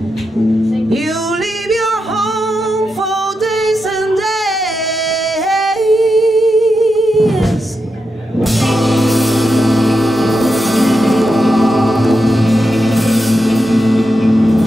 You leave your home for days and days.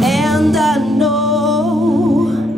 And I know,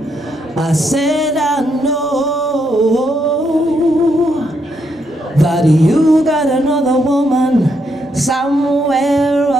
I said I know that you got another woman somewhere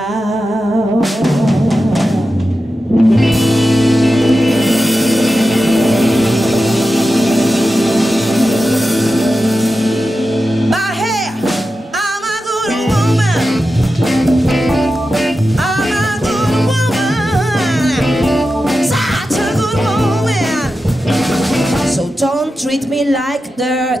don't treat me like dirt.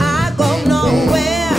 I go nowhere.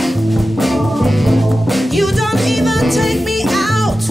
You don't even take me out.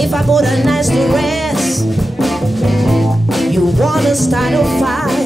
If I put a nice dress, you wanna start a fight.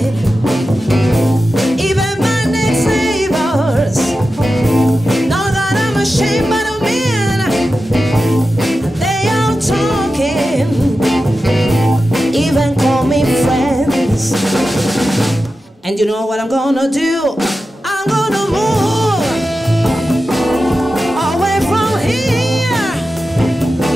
And you know what I'm gonna do?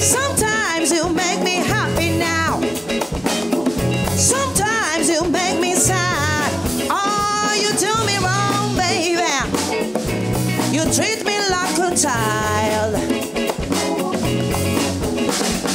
Sometimes you make me happy now. Sometimes you make me sad. Oh, you do me wrong, baby. You treat me like a child.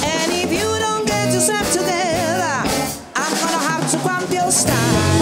And if you don't get yourself together, I'm gonna have to bump your style.